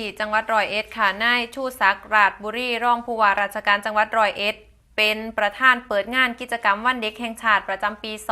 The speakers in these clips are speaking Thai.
ที่จังหวัดร้อยเอ็ดค่ะ นายชูศักดิ์ราชบุรีรองผู้ว่าราชการจังหวัดร้อยเอ็ด เป็นประธานเปิดงานกิจกรรมวันเด็กแห่งชาติประจำปี 2567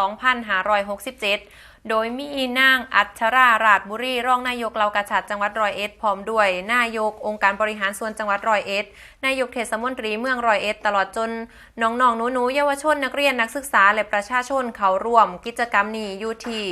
โดยมีนางอัชราราชบุรีรองนายกเหล่ากาชาติจังหวัดร้อยเอ็ดพร้อมด้วยนายกองค์การบริหารส่วนจังหวัดร้อยเอ็ดนายกเทศมนตรีเมืองร้อยเอ็ดตลอดจนน้องๆหนูๆเยาวชนนักเรียนนักศึกษาและประชาชนเขาร่วม กิจกรรมนี้อยู่ที่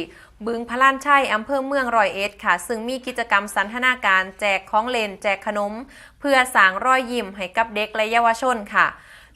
บึงพลานชัยอำเภอเมืองร้อยเอ็ดค่ะ ซึ่งมีกิจกรรมสันทนาการแจกของเล่นแจกขนม เพื่อสร้างรอยยิ้มให้กับเด็กและเยาวชนค่ะ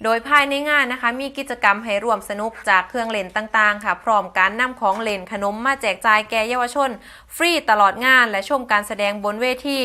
โดยภายในงานนะคะ มีกิจกรรมให้ร่วมสนุกจากเครื่องเล่นต่างๆ ค่ะ พร้อมการนำของเล่นขนมมาแจกจ่ายแก่เยาวชน ฟรีตลอดงานและชมการแสดงบนเวที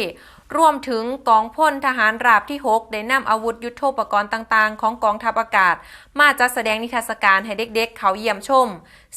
รวมถึงกองพลทหารราบที่ 6 ได้นำอาวุธยุโทโธปกรณ์ต่างๆ ของกองทัพอากาศ มาจัดแสดงนิทรรศการให้เด็กๆเขาเยี่ยมชม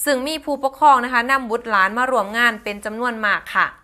ซึ่งมีผู้ปกครองนะคะนำบุตรหลานมาร่วมงานเป็นจำนวนมากค่ะ